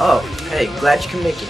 Oh, hey, glad you can make it.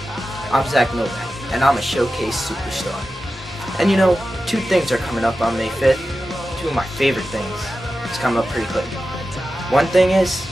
I'm Zack Novack, and I'm a showcase superstar. And you know, two things are coming up on May 5th. Two of my favorite things. It's coming up pretty quick. One thing is,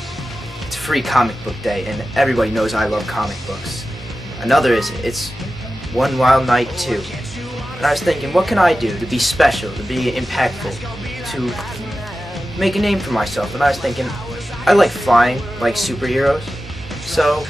it's free comic book day, and everybody knows I love comic books. Another is, it's One Wild Night 2. And I was thinking, what can I do to be special, to be impactful, to make a name for myself? And I was thinking, I like flying, like superheroes. So,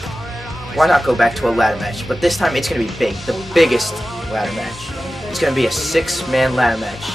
why not go back to a ladder match? But this time it's going to be big, the biggest ladder match. It's going to be a six-man ladder match.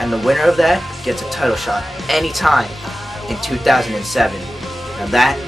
And the winner of that gets a title shot anytime in 2007. Now that,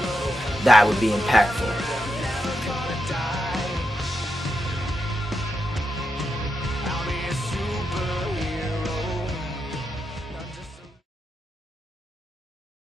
that would be impactful.